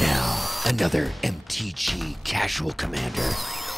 Now, another MTG Casual Commander.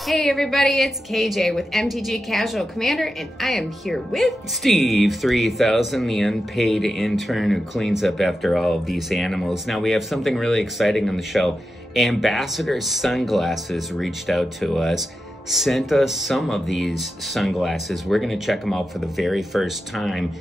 Hey everybody, it's KJ with MTG Casual Commander, and I am here with Steve 3000, the unpaid intern who cleans up after all of these animals. Now, we have something really exciting on the show. Ambassador Sunglasses reached out to us, sent us some of these sunglasses. We're going to check them out for the very first time,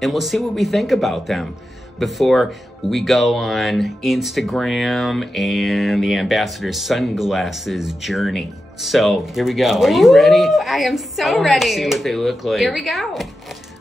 and we'll see what we think about them before we go on Instagram and the Ambassador Sunglasses journey. So here we go. Are you Ooh, ready? I am I so wanna ready. See what they look like. Here we go.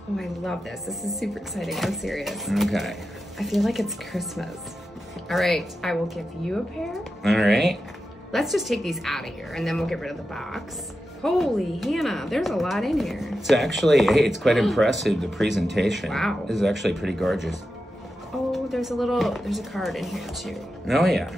Oh, I love this. This is super exciting. I'm serious. Okay. I feel like it's Christmas. All right, I will give you a pair. All right. Let's just take these out of here, and then we'll get rid of the box. Holy Hannah, there's a lot in here. It's actually, hey, it's quite impressive, the presentation. Wow. This is actually pretty gorgeous. Oh, there's a little, there's a card in here too. Oh, yeah.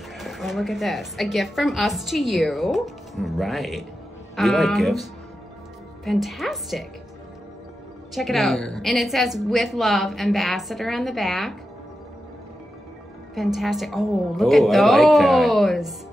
Oh, look at this. A gift from us to you. Right. You like Um, gifts? Fantastic. Check it There. out. And it says with love, ambassador on the back. Fantastic. Oh, look Oh, at I like that. those.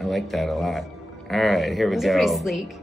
I like that a lot. All right, here we Those are pretty sleek.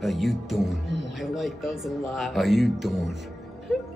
How you doing? Oh, I like those a lot. How you doing?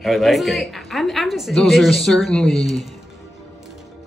I like it. like- I'm, I'm just Those are certainly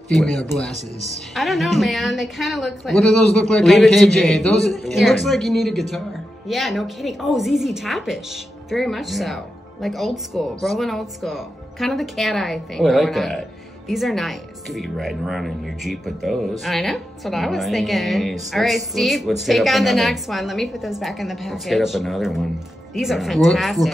female glasses. I don't know, man. They kind of look like. What do those look like Leave on it to KJ? me. Those Here. it looks like you need a guitar. Yeah, no kidding. Oh, ZZ Topish. Very much so. Like old school, rolling old school. Kind of the cat eye thing. Oh, I like going on. that. These are nice. Could be riding around in your Jeep with those. I know. That's what I was thinking. Nice. All right, Let's- Steve, let's- let's take up on the next one. Let me put those back in the Let's package. get up another one. These are Yeah. We'll, fantastic. we'll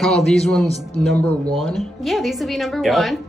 call these ones number one. yeah, these will be number Yeah. one.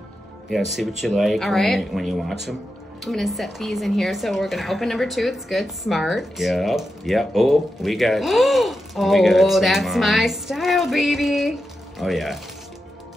Yeah, see what you like All when, right. you, when you watch them. I'm gonna set these in here. So we're gonna open number two. It's good, smart. Yep, yep. Oh, we got, oh, We got some, that's um, my style, baby. oh yeah.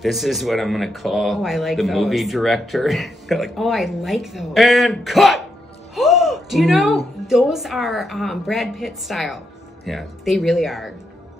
This is what I'm gonna call Oh, I like the those. movie director. like, Oh, I like those. and cut! Do you know those are um, Brad Pitt style? Yeah, They really are.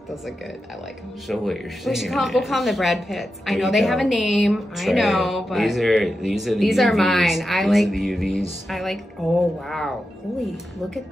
Those are good. I like them. so what you're saying We should call, we'll call them the Brad Pitts. I know they go. have a name. That's I right. know, but these are these are the These are mine. I These like- are the UVs. I like. Oh wow! Holy, look at.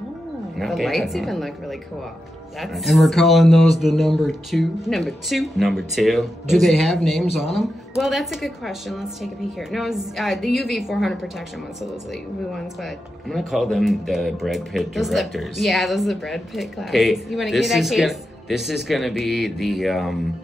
Oh, the lights even look really cool. That's And we're calling those the number two. number two. Number two. Do they have names on them? Well, that's a good question. Let's take a peek here. No, it's, uh, the UV 400 protection ones. So those are the UV ones, but I'm gonna call them the Brad Pitt those are directors. the yeah, those are the Brad Pitt glasses. Okay. you want to give this me that is case? gonna this is gonna be the um.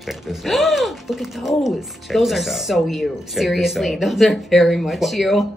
Check this out. Look at those. Check those are this out. so you. this Seriously, out. those are very much you.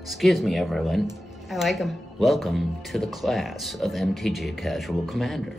Excuse me, everyone. I like them. Welcome to the class of MTG Casual Commander.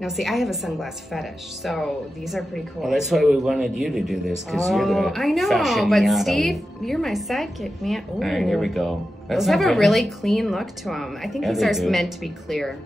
Now, see, I have a sunglass fetish, so these are pretty cool. Well, that's why we wanted you to do this because you're the Oh, I know, but Steve, you're my sidekick, man. Ooh. All right, here we go. That's Those have not a really clean look to them. I think Yeah, these are do. meant to be clear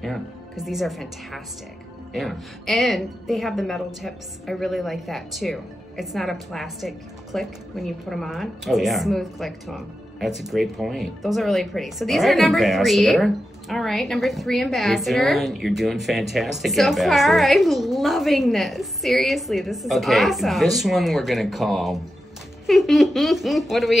yeah, because these are fantastic. yeah. And they have the metal tips. I really like that too. It's not a plastic click when you put them on. Oh, it's Oh, a yeah. smooth click to them. That's a great point. Those are really pretty. So these All are number Ambassador. three. All right, number three You're ambassador. doing, you're doing fantastic, So Ambassador. far, I'm loving this. Seriously, this is okay, awesome. this one we're gonna call. what do we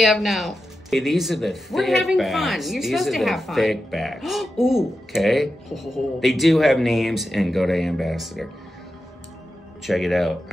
have now? Hey, these are the thick We're having backs. fun. You're these supposed to have fun. Thick backs. Ooh. Okay, oh. they do have names, and go to Ambassador. Check it out.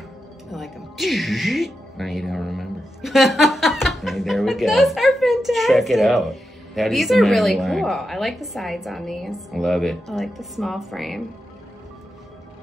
I like them. Now you don't remember. Right, there we go. Those are fantastic. Check it out. That These the are really cool. I like the sides on these. I love it. I like the small frame.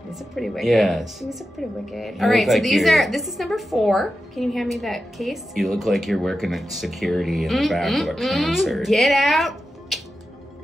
These are pretty wicked. Yes. These are pretty wicked. You All right, like so these are, this is number four. Can you hand me that case? You look like you're working at security in the back of a Mm, mm, concert. Get out.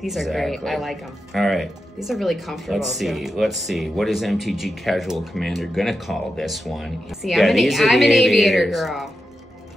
These are exactly. great. I like them. All right. These are really comfortable. Let's see. Too. Let's see. What is MTG Casual Commander gonna call this one? See, I'm, yeah, an, I'm an, aviator girl.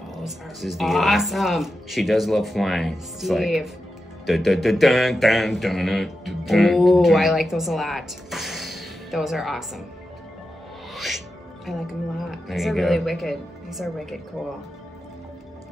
Oh, this, this is uh, awesome. She does love flying. Steve. Oh, I like those a lot. Those are awesome. I like them a lot. There These are go. really wicked. These are wicked cool.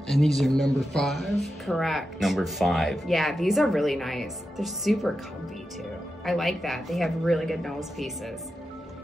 And these are number five. Correct. Number five. Yeah, these are really nice. They're super comfy too. I like that. They have really good nose pieces.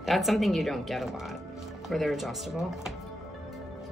That's something you don't get a lot, where they're adjustable.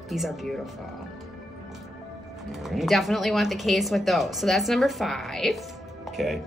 These are beautiful. All right. Definitely want the case with those. So that's number five. Okay.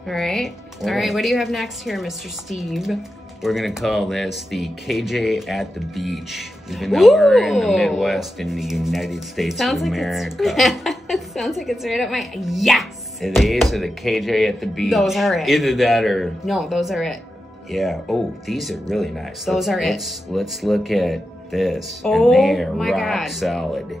All right. All All right. right. What do you have next here, Mr. Steve? We're gonna call this the KJ at the beach, even though we're in the Midwest in the United States Sounds of like America. it's. it sounds like it's right up my. Yes. These are the KJ at the beach. Those are it. Either that or No, those are it. yeah. Oh, these are really nice. Those let's, are it. let's, Let's look at this. Oh, and they are my rock God. solid.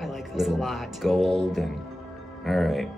I like this Little a lot. gold and all right.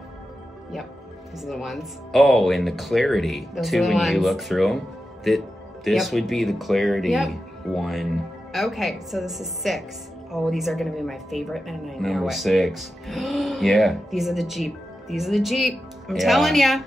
Yep. These are the ones. Oh, and the clarity Those too. When you look through them, that this Yep. would be the clarity Yep. one. Okay, so this is six. Oh, these are gonna be my favorite, and I know Number it. six. Yeah. These are the Jeep. These are the Jeep. I'm Yeah. telling ya.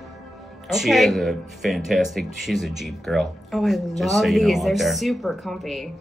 She is a fantastic. She's a Jeep girl. oh, I love so you these. They're there. super comfy.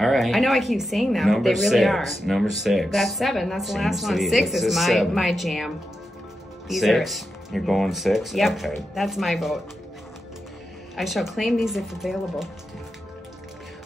All right. I know I keep saying that, Number but they really six. are. Number six. That's seven. That's the Same last one. Six is my seven? my jam. These six. You're going six. yep. Okay. That's my vote. I shall claim these if available.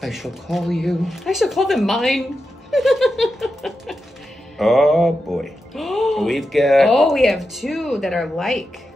I shall call you. I shall call them mine. Oh boy. We've got. oh, we have two that are like.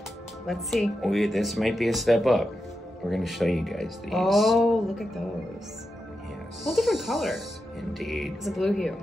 Let's see. We, this might be a step up. We're gonna show you guys these. Oh, look at those. Yes. Whole different color. Indeed. It's a blue hue.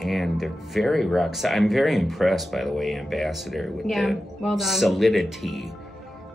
And they're very rock solid. I'm very impressed, by the way, Ambassador, with Yeah, the well done. solidity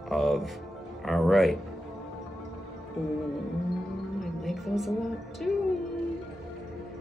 of. All right. Mm, I like those a lot too.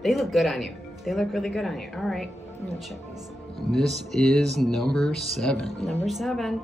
They look good on you. They look really good on you. All right, I'm gonna check these. This is number seven. Number seven.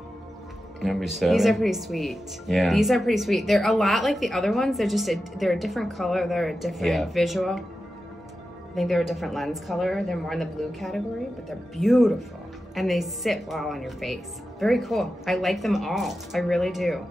Number seven. These are pretty sweet. Yeah. These are pretty sweet. They're a lot like the other ones. They're just a, they're a different color. They're a different Yeah. visual. I think they're a different lens color. They're more in the blue category, but they're beautiful and they sit well on your face. Very cool. I like them all. I really do.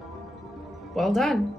Well done.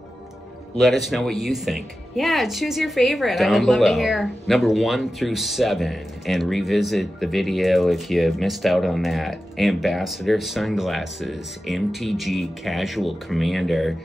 Let us know what you think. Yeah, choose your favorite. I down would love to hear. Number one through seven, and revisit the video if you missed out on that. Ambassador sunglasses, MTG Casual Commander.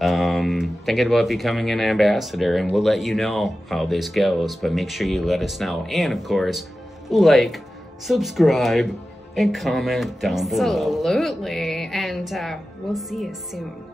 Um, thinking about becoming an ambassador, and we'll let you know how this goes. But make sure you let us know, and of course, like, subscribe, and comment down below. Absolutely. And uh, we'll see you soon.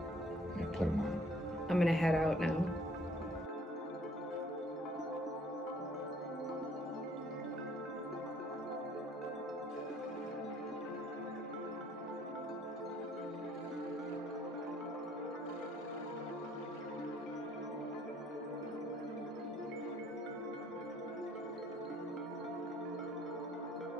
Yeah, put 'em on. I'm to head out now.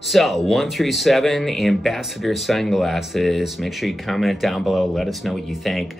So, 137 ambassador sunglasses. Make sure you comment down below. Let us know what you think.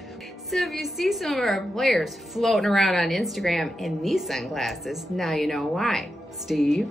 So if you see some of our players floating around on Instagram in these sunglasses, now you know why. Steve?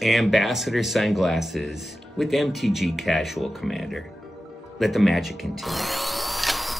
Ambassador sunglasses with MTG Casual Commander. Let the magic continue.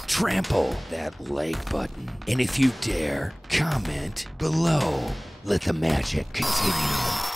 Trample that like button. And if you dare, comment below. Let the magic continue.